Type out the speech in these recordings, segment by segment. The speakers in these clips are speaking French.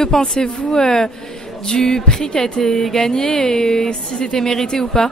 que pensez-vous du prix qui a été gagné et si c'était mérité ou pas?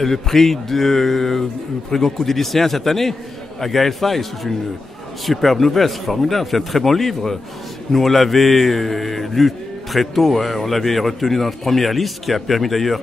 Le prix de le prix Goncourt des lycéens cette année à Gaël Faye, c'est une superbe nouvelle, c'est formidable, c'est un très bon livre. Nous on l'avait lu très tôt, hein, on l'avait retenu dans notre première liste, qui a permis d'ailleurs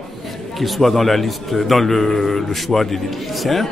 qu'il soit dans la liste, dans le, choix des lycéens.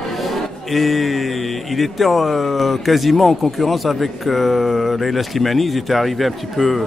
Et il était euh, quasiment en concurrence avec euh, Leila Slimani. Ils étaient arrivés un petit peu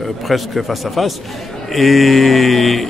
euh, presque face à face. Et,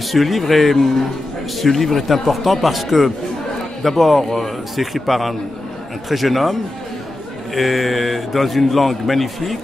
ce, livre est, important parce que d'abord, euh, c'est écrit par un, très jeune homme dans une langue magnifique.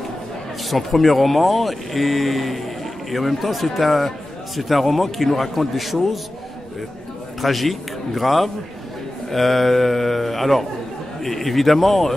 Son premier roman et, en même temps, c'est un, roman qui nous raconte des choses tragiques, graves. Alors, évidemment,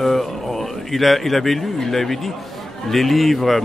il, a, il avait lu, il avait dit, les livres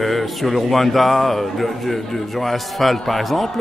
euh, sur le Rwanda euh, de, Jean Asphalt, par exemple.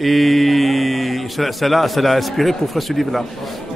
Et ça l'a inspiré pour faire ce livre-là.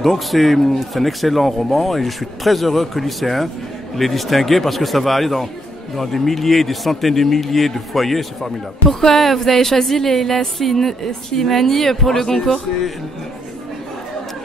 Donc c'est un excellent roman et je suis très heureux que lycéens les distinguer parce que ça va aller dans, dans des milliers, des centaines de milliers de foyers, c'est formidable. Pourquoi vous avez choisi Leila Slimani pour le concours?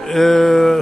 Euh,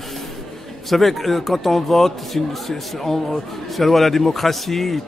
vous savez, euh, quand on vote, c'est la loi de la démocratie.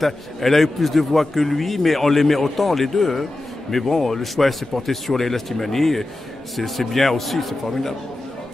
Elle a eu plus de voix que lui, mais on les met autant, les deux. Hein. Mais bon, le choix s'est porté sur les Lastimani. C'est bien aussi, c'est formidable.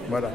Voilà.